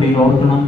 ഓർക്കണം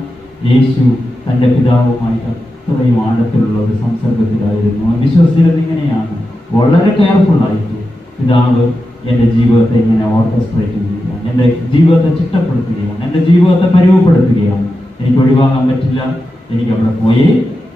യേശു തന്റെ പിതാവുമായിട്ട് അത്രയും ആഴത്തിലുള്ള ഒരു സംസർഗത്തിലായിരുന്നു വിശ്വസിച്ചിരുന്നത് ഇങ്ങനെയാണ്. വളരെ കെയർഫുൾ ആയിട്ട് പിതാവ് എന്റെ ജീവിതത്തെ ഇങ്ങനെ ഓർക്കസ്ട്രേറ്റ് ചെയ്യുകയാണ്. എന്റെ ജീവിതത്തെ ചിട്ടപ്പെടുത്തുകയാണ്. എന്റെ ജീവിതത്തെ പരിവപ്പെടുത്തുകയാണ് എനിക്ക് ഒഴിവാകാൻ പറ്റില്ല. എനിക്ക് അവിടെ പോയേ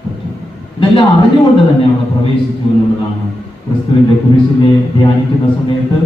പറ്റും. ഇതെല്ലാം അറിഞ്ഞുകൊണ്ട് തന്നെ അവിടെ പ്രവേശിച്ചു എന്നുള്ളതാണ് ക്രിസ്തുവിന്റെ കുരിശിലെ ധ്യാനിക്കുന്ന സമയത്ത്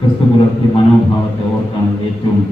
ക്രിസ്തു പുലർത്തിയ മനോഭാവത്തെ ഓർക്കാനുള്ള ഏറ്റവും.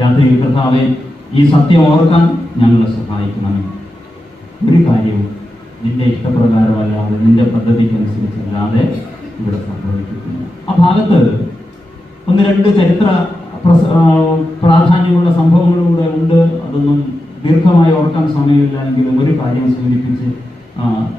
രാത്രി കർത്താവെ ഈ സത്യം ഓർക്കാൻ ഞങ്ങളെ സഹായിക്കണമേ ഒരു കാര്യവും നിന്റെ ഇഷ്ടപ്രകാരമല്ലാതെ നിന്റെ പദ്ധതിക്കനുസരിച്ചല്ലാതെ ഇവിടെ സംഭവിക്കുന്നു ആ ഭാഗത്ത് ഒന്ന് രണ്ട് ചരിത്ര പ്രാധാന്യമുള്ള സംഭവങ്ങളും കൂടെ ഉണ്ട്. അതൊന്നും ദീർഘമായി ഓർക്കാൻ സമയമില്ല എങ്കിലും ഒരു കാര്യം സൂചിപ്പിച്ച്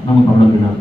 നമുക്ക് അവിടെ വിടാം.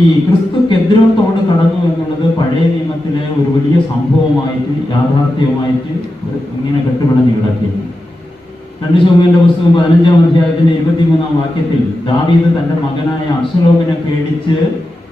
ഈ ക്രിസ്തു കെദ്രോത്തോട് കടന്നു എന്നുള്ളത് പഴയ നിയമത്തിലെ ഒരു വലിയ സംഭവമായിട്ട് യാഥാർത്ഥ്യമായിട്ട് ഇങ്ങനെ കെട്ടുപിടഞ്ഞ് കിടക്കുകയാണ്. രണ്ട് ശോഭന്റെ പുസ്തകം പതിനഞ്ചാം അധ്യായത്തിന്റെ ഇരുപത്തിമൂന്നാം വാക്യത്തിൽ ദാവീദ് തന്റെ മകനായ അബ്സലോമിനെ പേടിച്ച്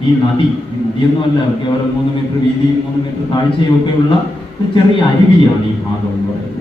ഈ നദി ഈ നദിയൊന്നുമല്ല കേവലം മൂന്ന് മീറ്റർ വീതി മൂന്ന് മീറ്റർ താഴ്ചയും ഒക്കെയുള്ള ഒരു ചെറിയ അരുവിയാണ് ഈ ഭാഗം എന്ന് പറയുന്നത്.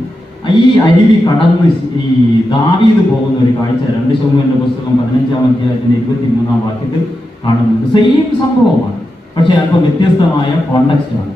ഈ അരുവി കടന്ന് ഈ ദാവീദ് പോകുന്ന ഒരു കാഴ്ച രണ്ട് ശോഭന്റെ പുസ്തകം പതിനഞ്ചാം അധ്യായത്തിന്റെ ഇരുപത്തിമൂന്നാം വാക്യത്തിൽ കാണുന്നുണ്ട്. സെയിം സംഭവമാണ് പക്ഷെ അല്പം വ്യത്യസ്തമായ കോണ്ടക്സ്റ്റ് ആണ്.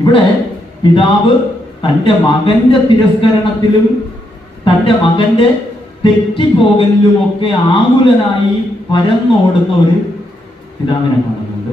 ഇവിടെ പിതാവ് തന്റെ മകന്റെ തിരസ്കരണത്തിലും തന്റെ മകന്റെ തെറ്റിപ്പോകലിലുമൊക്കെ ആകുലനായി പരന്നോടുന്ന ഒരു പിതാവിനെ കാണുന്നുണ്ട്.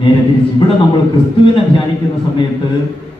നേരെ തിരിച്ച് ഇവിടെ നമ്മൾ ക്രിസ്തുവിനെ ധ്യാനിക്കുന്ന സമയത്ത്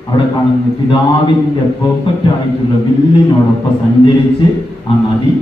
അവിടെ കാണുന്ന പിതാവിന്റെ പെർഫെക്റ്റ് ആയിട്ടുള്ള വില്ലിനോടൊപ്പം സഞ്ചരിച്ച് ആ നദി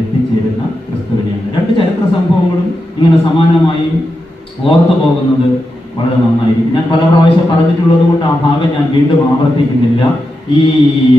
എത്തിച്ചേരുന്ന ക്രിസ്തുവിനെയാണ്. രണ്ട് ചരിത്ര സംഭവങ്ങളും ഇങ്ങനെ സമാനമായി ഓർത്തു പോകുന്നത് വളരെ നന്നായിരിക്കും. ഞാൻ പല പ്രാവശ്യം പറഞ്ഞിട്ടുള്ളത് കൊണ്ട് ആ ഭാഗം ഞാൻ വീണ്ടും ആവർത്തിക്കുന്നില്ല. ഈ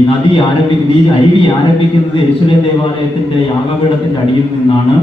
നദി ആരംഭിക്കുന്ന ഈ അരുവി ആരംഭിക്കുന്നത് യെരുശലേം ദേവാലയത്തിന്റെ യാഗപീഠത്തിന്റെ അടിയിൽ നിന്നാണ്.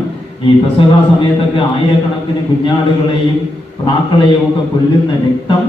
ഈ പ്രസവ സമയത്തൊക്കെ ആയിരക്കണക്കിന് കുഞ്ഞാടുകളെയും പ്രാക്കളെയും ഒക്കെ കൊല്ലുന്ന രക്തം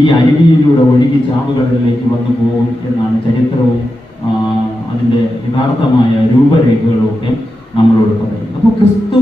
ഈ അരുവിയിലൂടെ ഒഴുകി ചാവുകളിലേക്ക് വന്നു പോകും എന്നാണ് ചരിത്രവും അതിന്റെ യഥാർത്ഥമായ രൂപരേഖകളും ഒക്കെ നമ്മളോട് പറയുന്നത്. അപ്പോൾ ക്രിസ്തു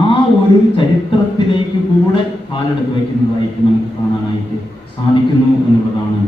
ആ ഒരു ചരിത്രത്തിലേക്ക് കൂടെ കാലെടുത്ത് വയ്ക്കുന്നതായിട്ട് നമുക്ക് കാണാനായിട്ട് സാധിക്കുന്നു എന്നുള്ളതാണ്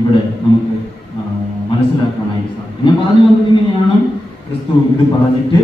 ഇവിടെ നമുക്ക് മനസ്സിലാക്കാനായിട്ട് സാധിക്കും. ഞാൻ പറഞ്ഞു വന്നത് ഇങ്ങനെയാണ്. ക്രിസ്തു ഇത് പറഞ്ഞിട്ട്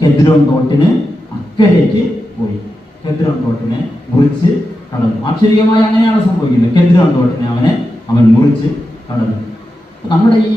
കെദ്രോൻ തോട്ടിന് അക്കരയ്ക്ക് പോയി. കെദ്രോൻ തോട്ടിനെ മുറിച്ച് കടന്നു. ആക്ഷരികമായി അങ്ങനെയാണ് സംഭവിക്കുന്നത്. കെദ്രോൻ തോട്ടിനെ അവനെ അവൻ മുറിച്ച് കടന്നു. നമ്മുടെ ഈ